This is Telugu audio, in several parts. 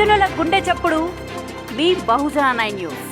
బహుజనుల గుండె చప్పుడు. మీ బహుజన నైన్ న్యూస్.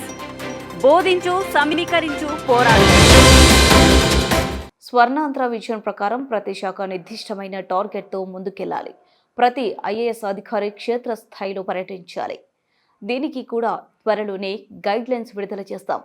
బోధించు సమీకరించు పోరాడు. స్వర్ణాంధ్ర విజయం ప్రకారం ప్రతి శాఖ నిర్దిష్టమైన టార్గెట్తో ముందుకెళ్ళాలి ప్రతి ఐఏఎస్ అధికారి క్షేత్ర స్థాయిలో పర్యటించాలి. దీనికి కూడా త్వరలోనే గైడ్లైన్స్ విడుదల చేస్తాం.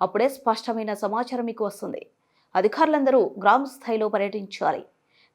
అప్పుడే స్పష్టమైన సమాచారం మీకు వస్తుంది. అధికారులందరూ గ్రామ స్థాయిలో పర్యటించాలి.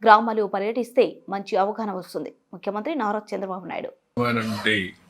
గ్రామాలు పర్యటిస్తే మంచి అవగాహన వస్తుంది. ముఖ్యమంత్రి నారా చంద్రబాబు నాయుడు.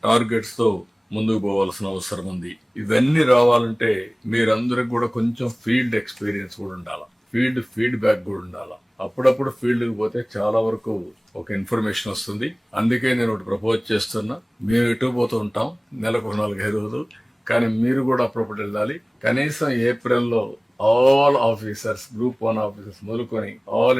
టార్గెట్స్తో ముందుకు పోవాల్సిన అవసరం ఉంది. ఇవన్నీ రావాలంటే మీరందరికి కూడా కొంచెం ఫీల్డ్ ఎక్స్పీరియన్స్ కూడా ఉండాలి. ఫీల్డ్ ఫీడ్బ్యాక్ కూడా ఉండాలి. అప్పుడప్పుడు ఫీల్డ్కి పోతే చాలా వరకు ఒక ఇన్ఫర్మేషన్ వస్తుంది. అందుకే నేను ఒకటి ప్రపోజ్ చేస్తున్నా. మేము ఎటు పోతూ ఉంటాం. నెలకు నాలుగైదు రోజులు. కానీ మీరు కూడా అప్పుడప్పుడు వెళ్ళాలి. కనీసం ఏప్రిల్లో all officers group one officers మొదలుకొని ఆల్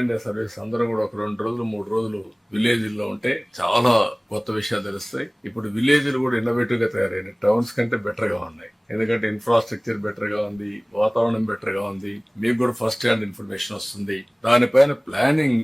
ఇండియా సర్వీస్ అందరూ కూడా ఒక రెండు రోజులు మూడు రోజులు విలేజ్లో ఉంటే చాలా కొత్త విషయాలు తెలుస్తాయి. ఇప్పుడు విలేజ్లు కూడా ఇన్నోవేటివ్గా తయారైనాయి. టౌన్స్ కంటే బెటర్గా ఉన్నాయి. ఎందుకంటే ఇన్ఫ్రాస్ట్రక్చర్ బెటర్గా ఉంది వాతావరణం బెటర్గా ఉంది. మీకు కూడా ఫస్ట్ హ్యాండ్ ఇన్ఫర్మేషన్ వస్తుంది. దానిపైన ప్లానింగ్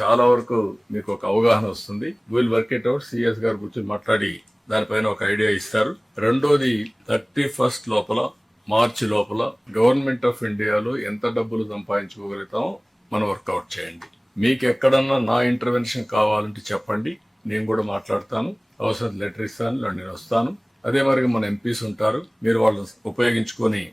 చాలా వరకు మీకు ఒక అవగాహన వస్తుంది. Will work it out CS గారు కూర్చొని మాట్లాడి దానిపైన ఒక ఐడియా ఇస్తారు. రెండోది థర్టీ ఫస్ట్ లోపల మార్చి లోపల గవర్నమెంట్ ఆఫ్ ఇండియాలో ఎంత డబ్బులు సంపాదించుకోగలుగుతామో మనం వర్కౌట్ చేయండి. మీకు ఎక్కడన్నా నా ఇంటర్వెన్షన్ కావాలంటే చెప్పండి. నేను కూడా మాట్లాడతాను. అవసరం లెటర్ ఇస్తాను నేను వస్తాను. అదే మరి మన ఎంపీస్ ఉంటారు. మీరు వాళ్ళని ఉపయోగించుకొని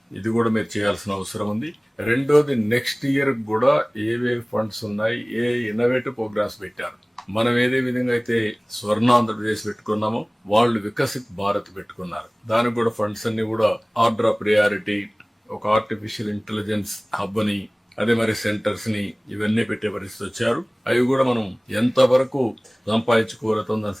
ఇది కూడా మీరు చేయాల్సిన అవసరం ఉంది. రెండోది నెక్స్ట్ ఇయర్ కూడా ఏవే ఫండ్స్ ఉన్నాయి ఏ ఇన్నోవేటివ్ ప్రోగ్రామ్స్ పెట్టారు? మనం ఏదే విధంగా అయితే స్వర్ణ ఆంధ్రప్రదేశ్ పెట్టుకున్నామో వాళ్ళు వికసిత్ భారత్ పెట్టుకున్నారు. దానికి కూడా ఫండ్స్ అన్ని కూడా ఆర్డర్ ఆఫ్ ప్రియారిటీ ఒక ఆర్టిఫిషియల్ ఇంటెలిజెన్స్ హబ్ అని అదే మరి సెంటర్స్ని ఇవన్నీ పెట్టే పరిస్థితి వచ్చారు. అవి కూడా మనం ఎంత వరకు సంపాదించుకోగలుగుతాం దాన్ని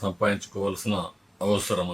సంపాదించుకోవాల్సిన అవసరం ఉంది.